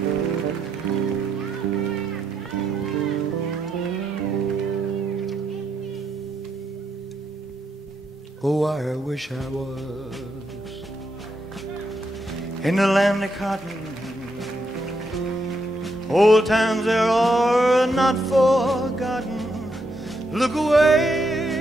Oh, I wish I was in the land of cotton. Old times there are not forgotten. Look away,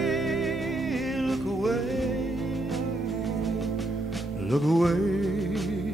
look away, look away,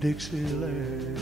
Dixieland.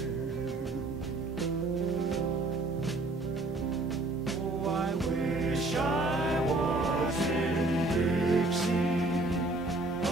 Oh, I wish I was in Dixie.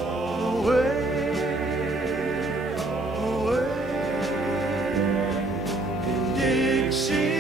Away, away, in Dixieland,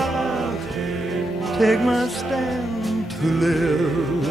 I'll take, take my stand to live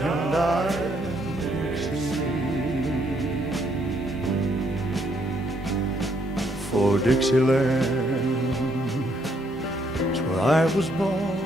and die. For Dixieland, it's where I was born.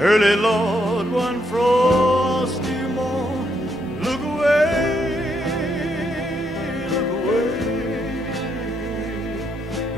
Early Lord, one frosty morn, look away, look away,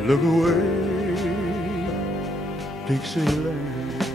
look away, Dixieland.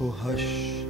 So hush,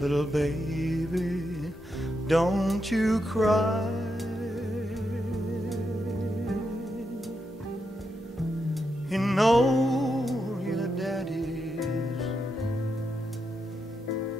little baby, don't you cry. You know your daddy's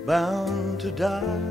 bound to die.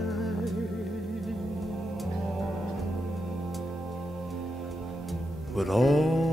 But all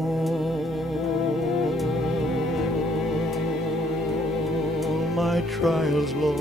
my trials, Lord,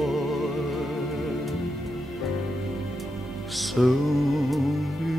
soon